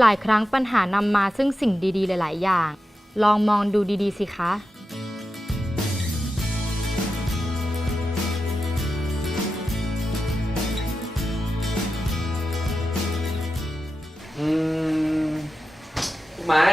หลายครั้งปัญหานำมาซึ่งสิ่งดีๆ หลาย ๆ อย่าง ลองมองดูดีๆ สิคะ อืมลูกไม้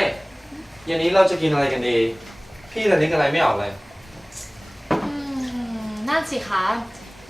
เย็นนี้เราจะกินอะไรกันดี พี่ตอนนี้กอะไรไม่ออกเลย อืมนั่นสิคะ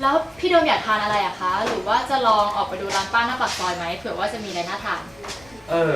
แล้วพี่โดมอยากทานอะไรอะคะ หรือว่าจะลองออกไปดูร้านป้าหน้าปากซอยไหมเผื่อว่าจะมีอะไรน่าทาน เออ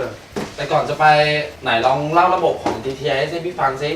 แต่ก่อนจะไปไหนลองเล่าระบบของ TTIS ให้พี่ฟังซิ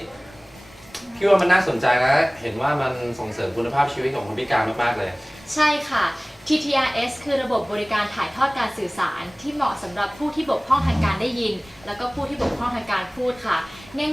พี่ว่ามันน่าสนใจนะ เห็นว่ามันส่งเสริมคุณภาพชีวิตของคนพิการมากๆเลย ใช่ค่ะ TTRS คือระบบบริการถ่ายทอดการสื่อสาร ที่เหมาะสำหรับผู้ที่บกพร่องทางการได้ยิน แล้วก็ผู้ที่บกพร่องทางการพูดค่ะ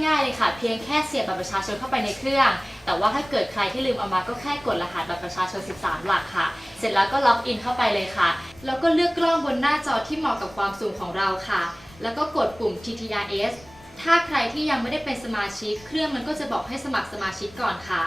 ง่ายๆเลยค่ะ เพียงแค่เสียบบัตรประชาชนเข้าไปในเครื่อง แต่ว่าถ้าเกิดใครที่ลืมเอามาก็แค่กดรหัสบัตรประชาชน 13 หลักค่ะ เสร็จแล้วก็ล็อกอินเข้าไปเลยค่ะ แล้วก็เลือกกล้องบนหน้าจอที่เหมาะกับความสูงของเราค่ะ แล้วก็กดปุ่ม TTRS ถ้าใครที่ยังไม่ได้เป็นสมาชิก เครื่องมันก็จะบอกให้สมัครสมาชิกก่อนค่ะ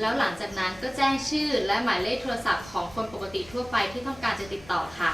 แล้วหลังจากนั้นก็แจ้งชื่อและหมายเลขโทรศัพท์ของคนปกติทั่วไปที่ต้องการจะติดต่อค่ะ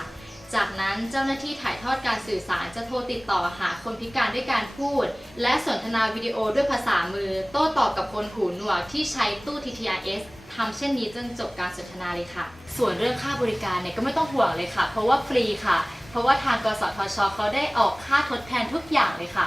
จากนั้นเจ้าหน้าที่ถ่ายทอดการสื่อสารจะโทรติดต่อหาคนพิการด้วยการพูด และสนทนาวิดีโอด้วยภาษามือ โต้ตอบกับคนหูหนวกที่ใช้ตู้ TTRS ทำเช่นนี้จนจบการสนทนาเลยค่ะ ส่วนเรื่องค่าบริการเนี่ยก็ไม่ต้องห่วงเลยค่ะ เพราะว่าฟรีค่ะ เพราะว่าทางกสทชเขาได้ออกค่าทดแทนทุกอย่างเลยค่ะ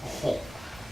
โอ้โห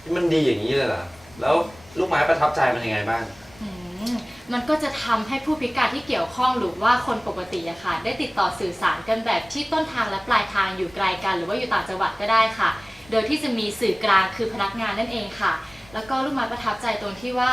นี่มันดีอย่างนี้เลยเหรอ แล้วลูกไม้ประทับใจมันยังไงบ้าง มันก็จะทำให้ผู้พิการที่เกี่ยวข้องหรือว่าคนปกติอะค่ะ ได้ติดต่อสื่อสารกันแบบที่ต้นทางและปลายทางอยู่ไกลกัน หรือว่าอยู่ต่างจังหวัดก็ได้ค่ะ โดยที่จะมีสื่อกลางคือพนักงานนั่นเองค่ะ แล้วก็ลูกไม้ประทับใจตรงที่ว่า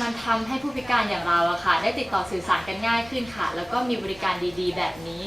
มันทำให้ผู้พิการอย่างเราอะค่ะ ได้ติดต่อสื่อสารกันง่ายขึ้นค่ะ แล้วก็มีบริการดีๆ แบบนี้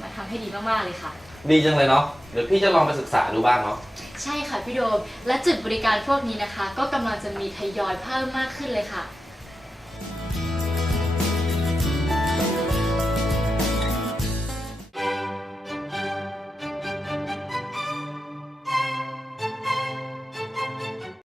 มันทำให้ดีมากๆเลยค่ะ ดีจังเลยเนาะเดี๋ยวพี่จะลองไปศึกษาดูบ้างเนาะใช่ค่ะพี่โดมและจุดบริการพวกนี้นะคะ ก็กำลังจะมีทยอยเพิ่มมากขึ้นเลยค่ะ